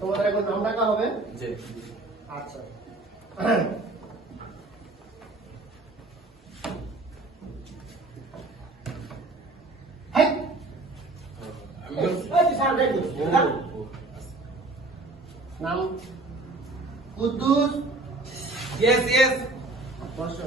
তোমাদের এখন নাম ডাকা হবে? জি। আচ্ছা। হেই! এই যে স্যার, দেখুন, স্যার। নাম? কুদ্দুস? ইয়েস ইয়েস বসো।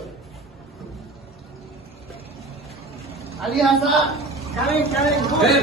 Ali Hasan? Coming coming Hey!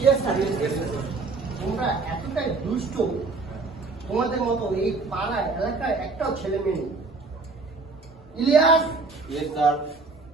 Yes sir তোমরা এতটাই দুষ্ট। তোমাদের মতো এই পাড়ায় এলাকায় একটাও ছেলে মেয়ে নেই। ইলিয়াস!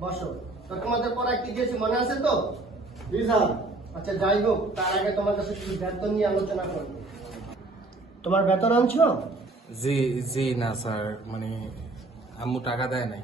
বসো। তো তোমাদের পড়ায় কি দিয়েছি মনে আছে তো? আচ্ছা যাই হোক তার আগে তোমার কাছে কিছু বেতন নিয়ে আলোচনা করব। তোমার বেতন আনছো? জি জি না স্যার। মানে আম্মু টাকা দেয় নাই।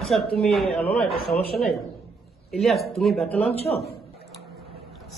আচ্ছা তুমি আনো না এটা সমস্যা নেই। ইলিয়াস তুমি বেতন আনছো?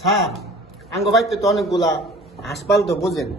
স্যার আঙ্গ বাড়িতে তো অনেকগুলা হাসপাল তো বোঝেন।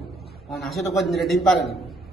কারণ হাসে তো কদিন ডিম পারেন।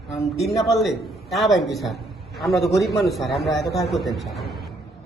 কারণ ডিম না পারলে টাকা পাইন কি স্যার? আমরা তো গরিব মানুষ স্যার আমরা এত টাকা করতেন স্যার?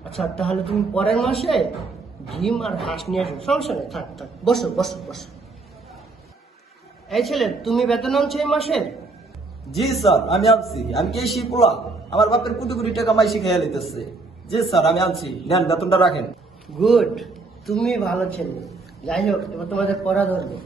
আচ্ছা তাহলে তুমি পরের মাসে ডিম আর হাঁস নিয়ে আসো। সমস্যা নেই থাক থাক বসো বসো বসো। এই ছেলে তুমি বেতন আনছো এই মাসে? জি স্যার আমি আনছি। আমি কে শিপুলা আমার বাপের কোটি কোটি টাকা মাইসি খেয়ে লিতেছে জি স্যার আমি আনছি। নেন বেতনটা রাখেন। গুড তুমি ভালো ছেলে। যাই হোক এবার তোমাদের পড়া ধরবে।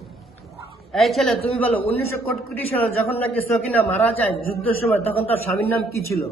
এই ছেলে তুমি বলো উনিশশো কোটি সালে যখন নাকি সকিনা মারা যায় যুদ্ধের সময় তখন তার স্বামীর নাম কি ছিল?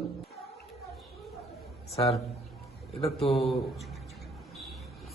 স্যার এটা তো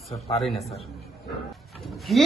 স্যার পারি না স্যার। কি?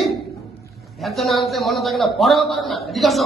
বেতন আনতে মনে থাকে না পড়াও পারে না এদিকে আসো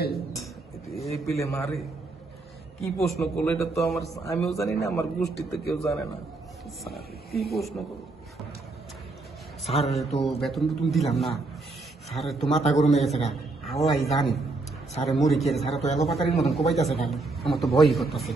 এই, এই পিলে মারে। কি প্রশ্ন করল? এটা তো আমার আমিও জানি না আমার গোষ্ঠীতে কেউ জানে না। স্যার কি প্রশ্ন করল? স্যার তো বেতন বেতন দিলাম না। স্যার তো মাথা গরম হয়ে গেছে গা। আওয়াই জানি। স্যারে মুড়ি খেয়ে স্যার তো এলোপাতারির মতন কোবাইতেছে গা। আমার তো ভয়ই করতেছে।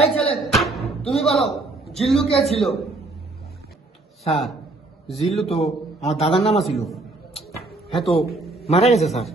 এই ছেলে তুমি বলো জিল্লু কে ছিল? স্যার জিল্লু তো আমার দাদার নাম ছিল। হ্যাঁ তো মারা গেছে স্যার।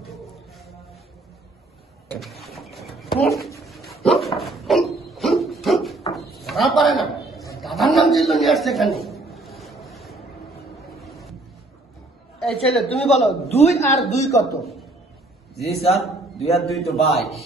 ধরা পারে না। দাদার নাম নিয়ে আসছে এখানে। এই ছেলে তুমি বলো দুই আর দুই কত? জি স্যার দুই আর দুই তো বাইশ।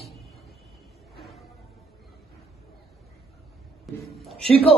শিখো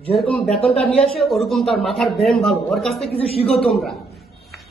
যেরকম বেতনটা নিয়ে আসে ওরকম তার মাথার ব্রেন ভালো। ওর কাছ থেকে কিছু শিখো তোমরা।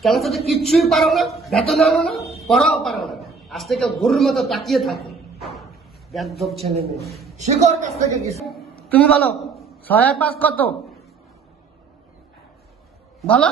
কেন তো কিচ্ছুই পারো না বেতন আনো না পড়াও পারো না আজ থেকে গরুর মতো তাকিয়ে থাকো। বেদব ছেলে মেয়ে শিখো ওর কাছ থেকে কিছু তুমি বলো ছয় আর পাঁচ কত? বলো।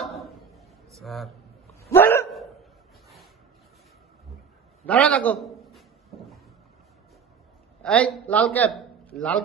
স্যার। বলো। দাঁড়া থাকো এই লাল ক্যাপ লাল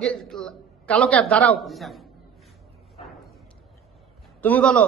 কালো ক্যাপ দাঁড়াও। তুমি বলো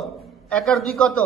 এক আর দুই কত?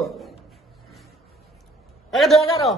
এগারো এগারো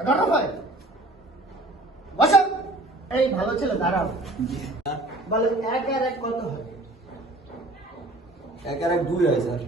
এগারো হয়? বসো। এই ভালো ছেলে দাঁড়াও। বলো এক আর এক কত হয়? এক আর এক দুই হয় স্যার।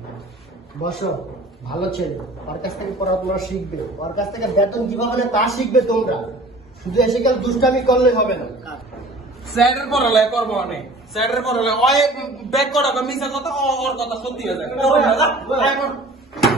বসো ভালো ছেলে। ওর কাছ থেকে পড়াশোনা শিখবে। ওর কাছ থেকে বেতন কীভাবে তা শিখবে তোমরা। শুধু এসে গেলে দুষ্টামি করলে হবে না। স্যারের পড়ালে করব অনেক। স্যারের পড়ালে ওই ব্যাক করা মিশা কথা ওর কথা সত্যি হয়ে যায়